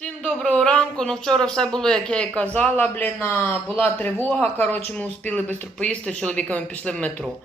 Всім доброго ранку. Ну вчора все було, як я і казала, блін, була тривога. Коротше, ми успіли швидко поїсти, з чоловіками пішли в метро.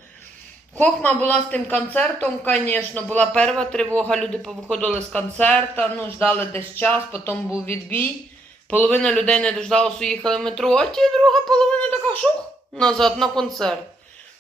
Хохма була з тим концертом, звісно, була перша тривога, люди повиходили з концерта, ну, ждали десь час, потім був відбій. Половина людей не дождалося, уїхали в метро, а ті друга половина така шух назад на концерт.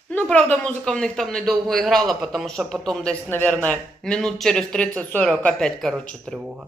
Ну, правда, музика в них там недовго грала, тому що потім десь, мабуть, минут через 30-40 опять, коротше, тривога.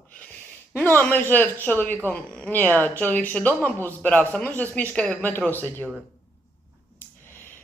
Ну, а ми вже з чоловіком, ні, чоловік ще вдома був, збирався, ми вже з Мішкою в метро сиділи.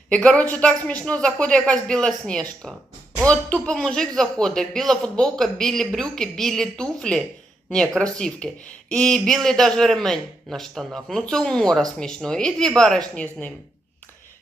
І, коротше, так смішно заходить якась біла сніжка. От тупо мужик заходить, біла футболка, білі брюки, білі туфлі, ні, кросівки, і білий даже ремень на штанах. Ну, це умора смішно. І дві баришні з ним.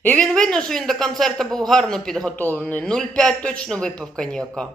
І він видно, що він до концерту був гарно підготовлений. 0,5 точно випив коньяка.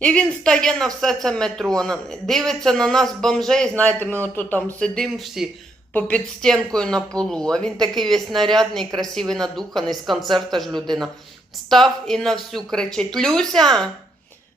І він стає на все це метро, дивиться на нас бомжей, знаєте, ми отут там сидимо всі попід стінкою на полу. А він такий весь нарядний, красивий, надуханий, з концерта ж людина. Став і на всю кричить: Люся,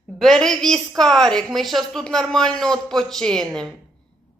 бери віскарик, ми зараз тут нормально відпочинемо.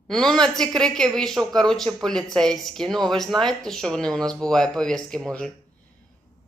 Ну, на ці крики вийшов, коротше, поліцейський. Ну, ви ж знаєте, що вони у нас буває, повістки можуть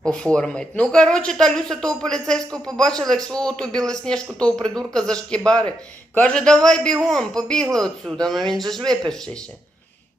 оформити. Ну, коротше, та Люся того поліцейського побачила, як свого ту білосніжку, того придурка за шкібари. Каже, давай бігом, побігли отсюда. Ну він же ж випившися.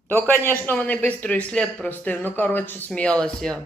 То, звісно, вони швидко і слід простив. Ну, коротше, сміялась я.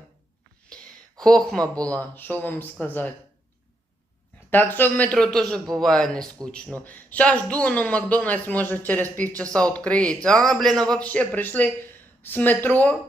Хохма була, що вам сказати. Так що в метро теж буває не скучно. Щас жду, ну Макдональдс може через півчаса відкриється. А, блін, а взагалі прийшли з метро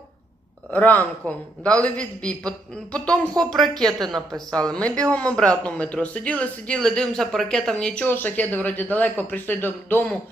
ранком, дали відбій. Потім хоп, ракети написали. Ми бігом обратно в метро. Сиділи, сиділи, дивимося по ракетам, нічого, шахеди вроді далеко, прийшли додому.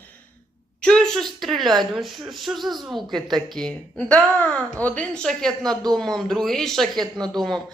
Чую, що стріляють. Що, що за звуки такі? Да, один шахет над домом, другий шахет над домом.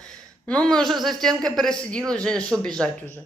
Ну, ми вже за стінки пересиділи, вже що біжать уже.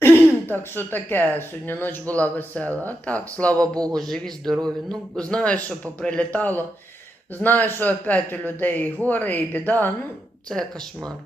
так що таке, сьогодні ніч була весела. А так, слава Богу, живі, здорові. Ну, знаю, що поприлітало. Знаю, що опять у людей і горе, і біда. Ну, це кошмар.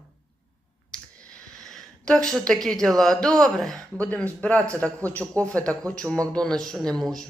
Так що такі діла. Добре, будемо збиратися, так хочу кофе, так хочу в Макдональдс, що не можу.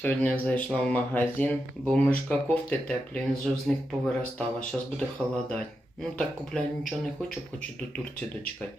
Сьогодні зайшла в магазин, бо мишка кофти теплі, він вже з них повиростав, а зараз буде холодати. Ну так купляти нічого не хочу, хочу до Турції дочекати.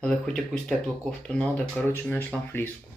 Але хоч якусь теплу кофту треба, коротше, знайшла фліску.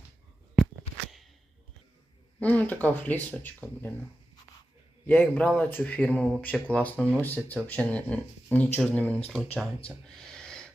Ну, така флісочка, блін. Я їх брала цю фірму, взагалі класно носяться, взагалі нічого з ними не случається.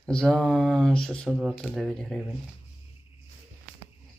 За 629 гривень.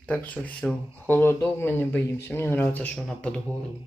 Так що все, холодов ми не боїмося. Мені подобається, що вона під горло.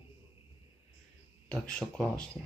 Так що класно.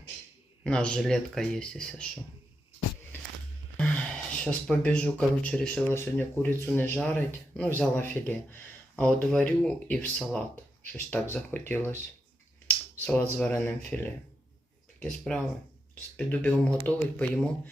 У нас жилетка є, якщо що. Зараз побіжу, коротше, решила сьогодні курицю не жарить. Ну, взяла філе. А от варю і в салат. Щось так захотілося. Салат з вареним філе. Такі справи. Зараз піду бігом готовить, поїмо.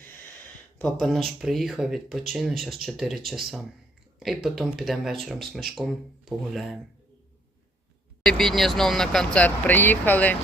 Папа наш приїхав, відпочине, зараз 4 часа. І потім підемо вечором з мешком погуляємо. Бідні знов на концерт приїхали.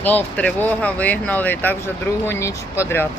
Знов тривога, вигнали, і так вже другу ніч подряд.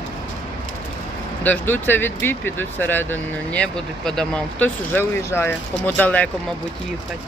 Дождуться відбій, підуть всередину, не будуть по домам. Хтось уже уїжджає, кому далеко, мабуть, їхати.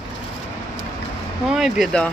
Ой, біда.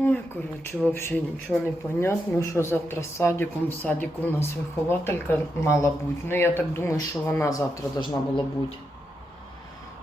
Ой, коротше, взагалі нічого не понятно, що завтра з садиком. В садику у нас вихователька мала бути. Ну, я так думаю, що вона завтра должна була бути.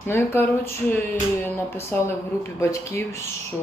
Ну і коротше, написали в групі батьків, що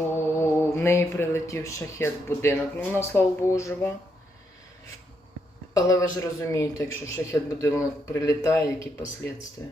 в неї прилетів шахет в будинок. Ну, вона, слава Богу, жива. Але ви ж розумієте, якщо шахет будинок прилітає, які последствия.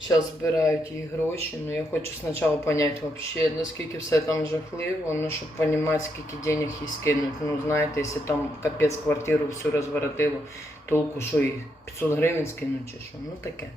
Зараз збирають їй гроші, ну я хочу спочатку зрозуміти вообще, наскільки все там жахливо, ну щоб розуміти, скільки денег їй скинуть. Ну знаєте, якщо там капець квартиру всю розворотило, толку, що їй 500 гривень скинуть чи що, ну таке.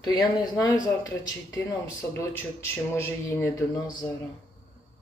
То я не знаю завтра, чи йти нам в садочок, чи може їй не до нас зараз.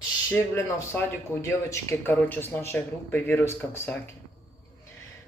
Ще, блін, в садику у дівчинки, коротше, з нашої групи вірус Коксаки.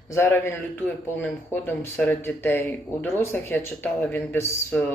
Зараз він лютує повним ходом серед дітей. У дорослих я читала, він без. е,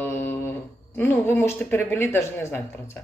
Ну, ви можете переболіти, навіть не знати про це.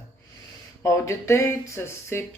А у дітей це сип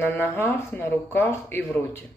на ногах, на руках і в роті.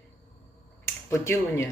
По тілу ні.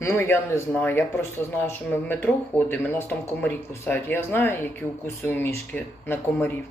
Ну, я не знаю. Я просто знаю, що ми в метро ходимо, і нас там комарі кусають. Я знаю, які укуси у мішки на комарів.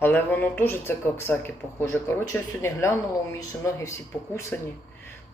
Але воно теж це коксаки похоже. Коротше, я сьогодні глянула у Міші, ноги всі покусані.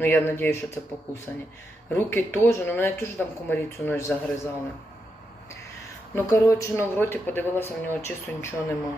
Ну, я сподіваюся, що це покусані. Руки теж, ну мене теж там комарі цю ніч загризали. Ну, коротше, ну в роті подивилася, в нього чисто нічого нема.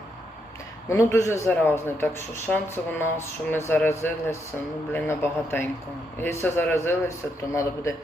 Воно дуже заразне, так що шансів у нас, що ми заразилися, ну, блін, набагатенько. Якщо заразилися, то треба буде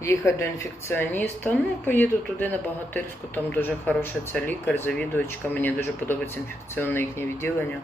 їхати до інфекціоніста. Ну, поїду туди на Багатирську, там дуже хороша ця лікар, завідувачка. Мені дуже подобається інфекційне їхнє відділення.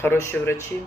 Хороші врачі.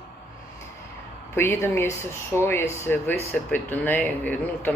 Поїдемо, якщо що, якщо висипить до неї. Ну там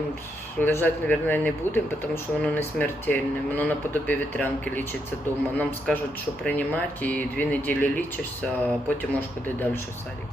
лежати, мабуть, не будемо, тому що воно не смертельне. Воно наподобі вітрянки лічиться вдома. Нам скажуть, що приймати, і дві неділі лічишся, а потім можеш куди далі в садик.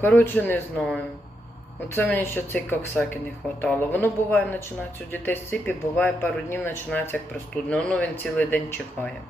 Коротше, не знаю. Оце мені ще цей коксаки не хватало. Воно буває, починається у дітей з сипі, буває пару днів починається як простудне. Воно він цілий день чихає.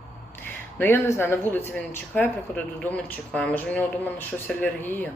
Ну я не знаю, на вулиці він чихає, приходить додому, чихає. Може в нього вдома на щось алергія.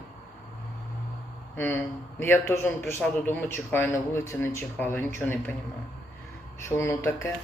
М. Я теж прийшла додому, чихаю, на вулиці не чихала, нічого не розумію. Що воно таке?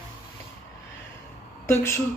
Так що,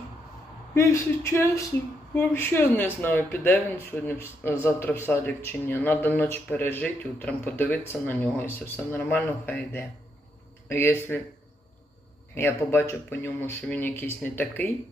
якщо чесно, взагалі не знаю, піде він сьогодні завтра в садик чи ні. Надо ніч пережити, утром подивитися на нього, якщо все нормально, хай йде. А якщо я побачу по ньому, що він якийсь не такий,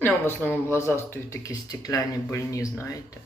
ну, в основному глаза стають такі стекляні, больні, знаєте,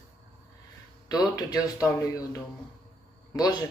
то тоді оставлю його вдома. Боже,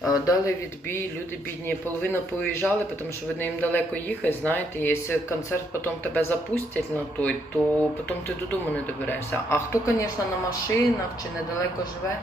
дали відбій, люди бідні, половина поїжджали, тому що видно їм далеко їхати, знаєте, якщо концерт потім тебе запустять на той, то потім ти додому не доберешся. А хто, звісно, на машинах чи недалеко живе,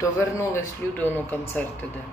то вернулись люди, воно концерт іде.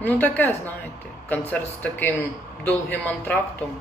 Ну таке, знаєте, концерт з таким довгим антрактом.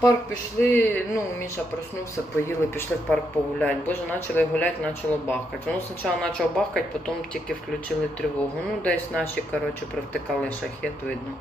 Парк пішли, ну, Міша проснувся, поїли, пішли в парк погуляти. Боже, почали гуляти, почало бахкати. Воно спочатку почало бахкати, потім тільки включили тривогу. Ну, десь наші, коротше, провтикали шахет, видно.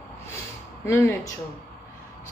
Ну нічого.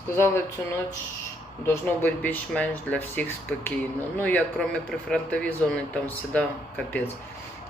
Сказали, цю ніч должно бути більш-менш для всіх спокійно. Ну, я, крім прифронтові зони, там завжди капець.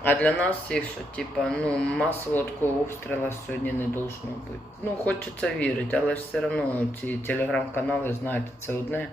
А для нас всіх, що типа, ну, масового такого обстрілу сьогодні не должно бути. Ну, хочеться вірити, але ж все одно ці телеграм-канали, знаєте, це одне.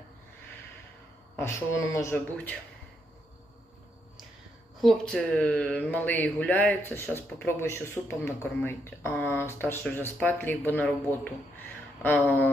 А що воно може бути? Хлопці малий гуляються, зараз спробую ще супом накормити, а старший вже спать ліг, бо на роботу. А,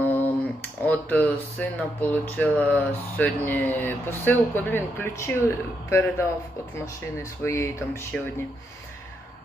От е, сина отримала сьогодні посилку, ну він ключі передав від машини своєї, там ще одні.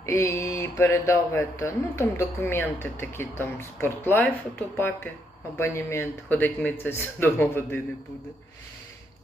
І передав это, ну там документи такі, там спортлайф у папі, абонемент, ходить митися, дома води не буде.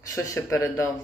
Що ще передав?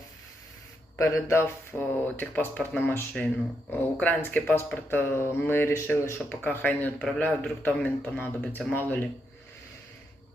Передав о, техпаспорт на машину. Український паспорт е, ми вирішили, що поки хай не відправляють, вдруг там він понадобиться, мало ли.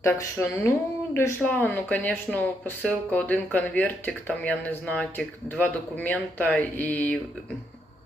Так що, ну, дійшла, ну, звісно, посилка, один конвертик, там, я не знаю, тільки два документа і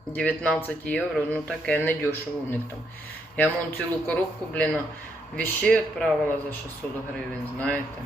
19 євро, ну таке, не дешево у них там. Я вон цілу коробку, блін, вещей відправила за 600 гривень, знаєте.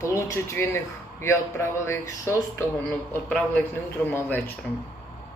Получить він їх, я відправила їх 6, ну, відправила їх не утром, а вечором.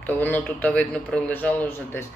То воно тут, видно, пролежало вже десь.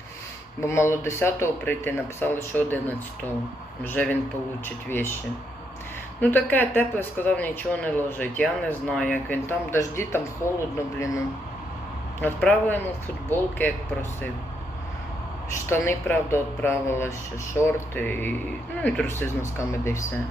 Бо мало 10-го прийти, написали, що 11-го. Вже він получить вещи. Ну таке тепле, сказав, нічого не ложить. Я не знаю, як він там дожді, там холодно, блін. Відправила йому футболки, як просив. Штани, правда, відправила ще шорти, і, ну і труси з носками, де все.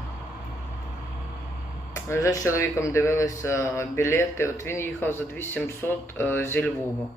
Вже з чоловіком дивилися білети. От він їхав за 2700 е, зі Львова.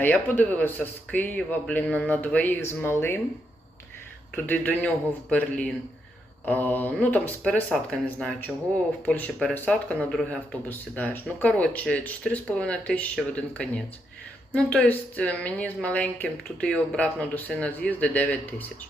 А я подивилася з Києва, блін, на- двоїх з малим, туди до нього в Берлін. А, ну там з пересадка, не знаю чого. В Польщі пересадка, на другий автобус сідаєш. Ну, коротше, 4,5 тисячі в один кінець. Ну, то есть, е, мені з маленьким туди і обратно до сина з'їзди 9 тисяч.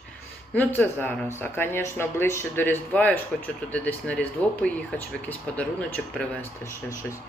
Ну, це зараз. А, звісно, ближче до Різдва, я ж хочу туди десь на Різдво поїхати, щоб якийсь подаруночок привезти, ще щось.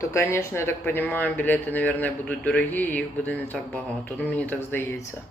То, звісно, я так розумію, білети, мабуть, будуть дорогі, і їх буде не так багато. Ну, мені так здається.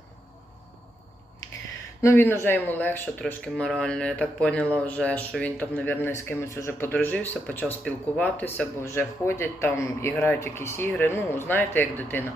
Ну, він вже йому легше трошки морально. Я так поняла вже, що він там, мабуть, з кимось вже подружився, почав спілкуватися, бо вже ходять там, і грають якісь ігри. Ну, знаєте, як дитина.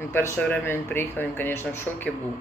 Він перше время він приїхав, він, звісно, в шокі був.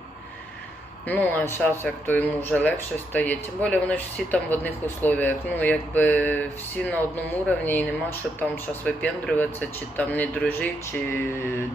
Ну, а зараз як то йому вже легше стає. Тим більше вони ж всі там в одних условиях. Ну, якби всі на одному рівні і нема що там зараз випендрюватися, чи там не дружити, чи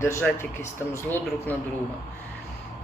держати якесь там зло друг на друга.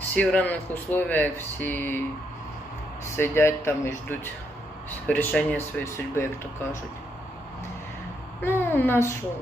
Всі в рівних условиях, всі сидять там і ждуть рішення своєї судьби, як то кажуть. Ну, у нас що?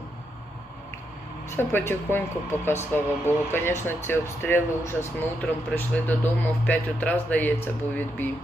Все потихоньку, поки, слава Богу. Звісно, ці обстріли ужас. Ми утром прийшли додому, в 5 утра, здається, був відбій.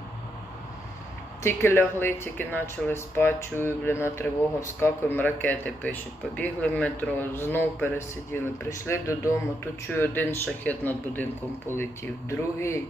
Тільки лягли, тільки почали спати, чую, блін, на тривогу, вскакуємо, ракети пишуть. Побігли в метро, знов пересиділи, прийшли додому, тут чую, один шахет над будинком полетів, другий.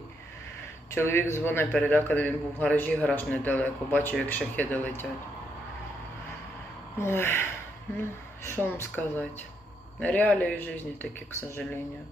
Чоловік дзвонить переляканий, він був в гаражі, гараж недалеко, бачив, як шахеди летять. Ой, ну, що вам сказати? Реалии жизни такі, к сожалению.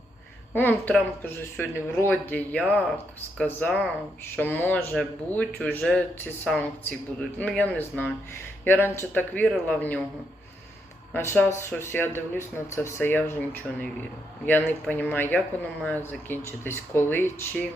Вон Трамп уже сьогодні вроді як сказав, що може бути вже ці санкції будуть. Ну я не знаю. Я раніше так вірила в нього. А зараз щось я дивлюсь на це все, я вже нічого не вірю. Я не розумію, як воно має закінчитись, коли, чим.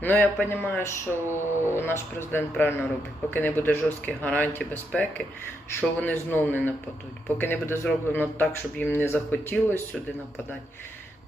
Ну, я розумію, що наш президент правильно робить, поки не буде жорстких гарантій безпеки, що вони знов не нападуть. Поки не буде зроблено так, щоб їм не захотілося сюди нападати.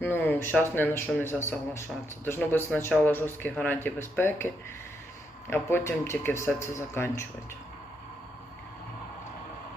Ну, зараз ні на що не соглашатися. Должно бути спочатку жорсткі гарантії безпеки, а потім тільки все це закінчувати.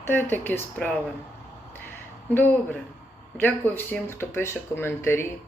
Та й такі справи. Добре. Дякую всім, хто пише коментарі.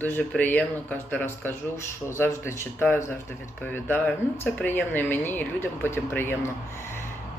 Дуже приємно, кожен раз кажу, що завжди читаю, завжди відповідаю. Ну, це приємно і мені, і людям потім приємно,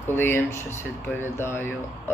коли я їм щось відповідаю. Е,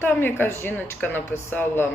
Там якась жіночка написала.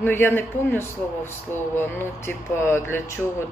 Ну, я не пам'ятаю слово в слово, ну, типа, для чого.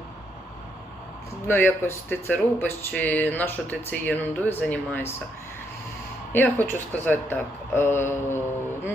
Ну, якось ти це робиш, чи на що ти цією ерундою займаєшся. Я хочу сказати так, е,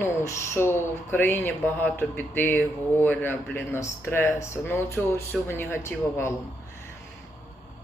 ну, що в країні багато біди, горя, блін, стресу, ну цього всього негативу валом.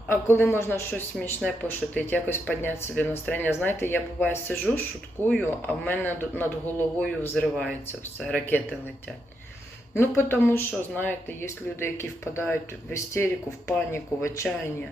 А коли можна щось смішне пошутити, якось підняти собі настроєння. Знаєте, я буває сижу, шуткую, а в мене над головою взривається все, ракети летять. Ну, тому що, знаєте, є люди, які впадають в істерику, в паніку, в отчаяння.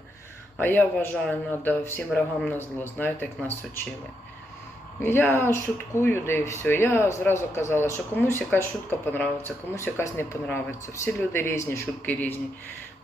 А я вважаю, треба всім рогам на зло, знаєте, як нас учили. Я шуткую, да і все. Я зразу казала, що комусь якась шутка понравиться, комусь якась не понравиться. Всі люди різні, шутки різні.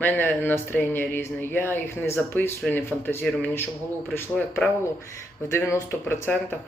У мене настроєння різне. Я їх не записую, не фантазірую. Мені що в голову прийшло, як правило, в 90%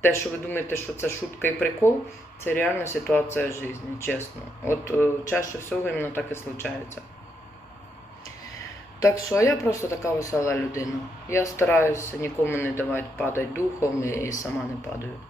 те, що ви думаєте, що це шутка і прикол, це реальна ситуація життя, чесно. От е, чаще всього іменно так і случається. Так що я просто така весела людина. Я стараюся нікому не давати падати духом і сама не падаю.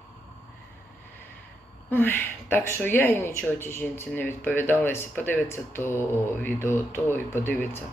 Ой, так що я і нічого тій жінці не відповідала. Якщо подивиться то відео, то і подивиться.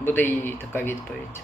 Буде їй така відповідь.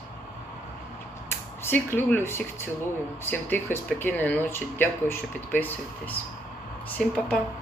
Всіх люблю, всіх цілую, всім тихої, спокійної ночі. Дякую, що підписуєтесь. Всім па-па!